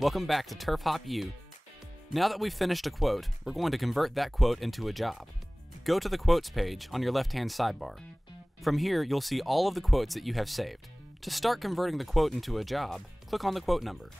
Welcome back to TurfHop U. Now that we've finished a quote, we're going to convert that quote into a job. Go to the quotes page on your left hand sidebar. From here, you'll see all of the quotes that you have saved. To start converting the quote into a job, click on the quote number.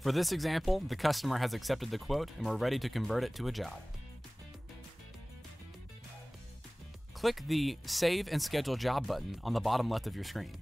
For this example, the customer has accepted the quote and we're ready to convert it to a job. Click the Save and Schedule Job button on the bottom left of your screen.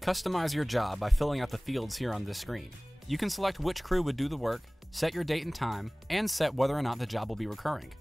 Customize your job by filling out the fields here on this screen. You can select which crew would do the work, set your date and time, and set whether or not the job will be recurring.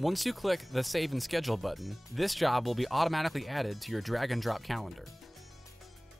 Once you click the Save and Schedule button, this job will be automatically added to your drag and drop calendar.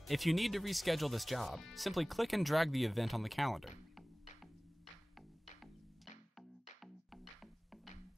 If you need to reschedule this job, simply click and drag the event on the calendar.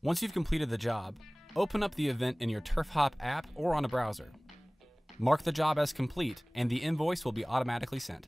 Once you've completed the job, open up the event in your TurfHop app or on a browser. Mark the job as complete, and the invoice will be automatically sent.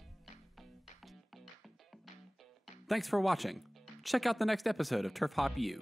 Thanks for watching. Check out the next episode of TurfHop U.